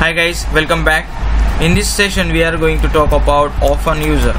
Hi guys, welcome back. In this session we are going to talk about orphan user.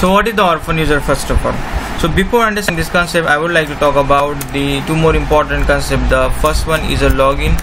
So what is the orphan user first of all? So before understanding this concept I would like to talk about the two more important concepts. The first one is a login,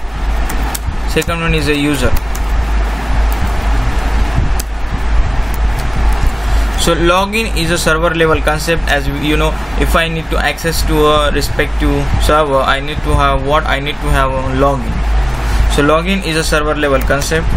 second one is a user. So login is a server level concept as you know if i need to access to a respective server i need to have what i need to have a login. So login is a server level concept.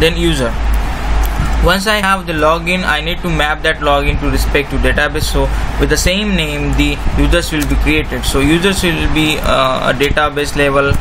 Then user. Once I have the login I need to map that login to respect to database. So with the same name the users will be created. So users will be uh, a database level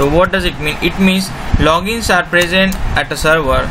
so what does it mean? It means logins are present at a server.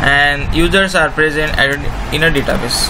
And users are present in a database.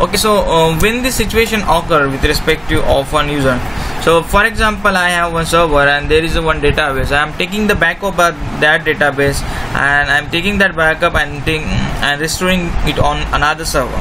Okay so uh, when this situation occur with respect to orphan user so for example i have one server and there is one database. I am taking the backup of that database and i'm taking that backup and and restoring it on another server.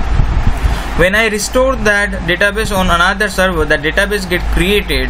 When i restore that database on another server that database get created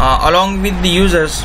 uh, along with the users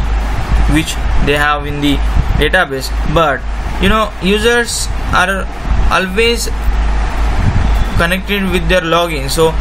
which they have in the database. But you know users are always connected with their login. So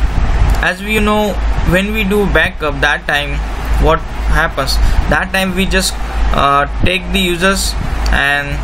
as we know when we do backup that time what happens? That time we just uh, take the users and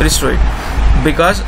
restore it. Because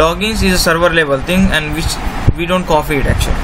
logins is a server level thing and which we don't copy it actually.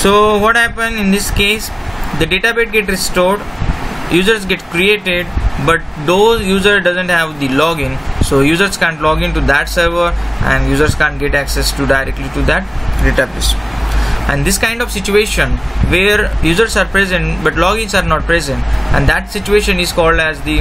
So what happened in this case? The database get restored users get created but those user doesn't have the login. So users can't log into that server and users can't get access to directly to that database and this kind of situation where users are present but logins are not present. And that situation is called as the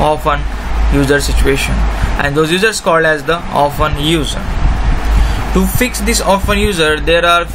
orphan user situation. And those users called as the orphan user. To fix this orphan user there are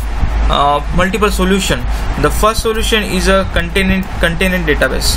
uh, multiple solution. The first solution is a containment containment database.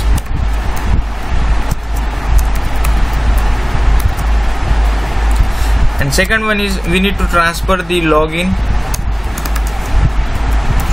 And second one is we need to transfer the login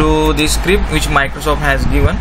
to the script which Microsoft has given.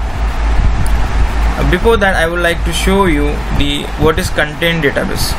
Uh, before that I would like to show you the what is content database.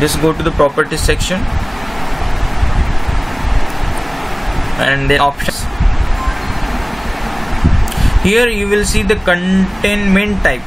Just go to the properties section. And then options. Here you will see the containment type.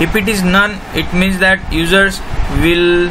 If it is none it means that users will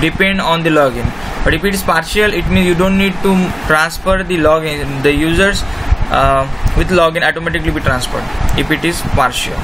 depend on the login but if it is partial. It means you don't need to transfer the login. The users uh, with login automatically be transferred if it is partial.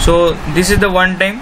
So this is the one time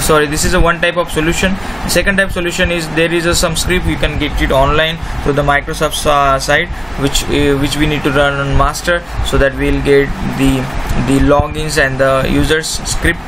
sorry this is a one type of solution. Second type solution is there is a some script you can get it online through the microsoft uh, site which uh, which we need to run on master so that we'll get the the logins and the users script.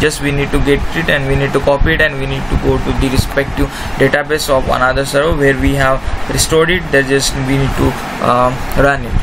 Just we need to get it and we need to copy it and we need to go to the respective database of another server where we have restored it. That just we need to uh, run it.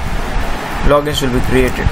Logins will be created.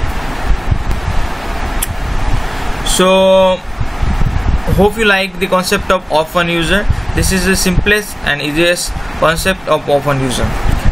So hope you like the concept of orphan user. This is the simplest and easiest concept of orphan user.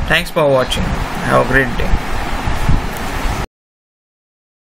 Thanks for watching. Have a great day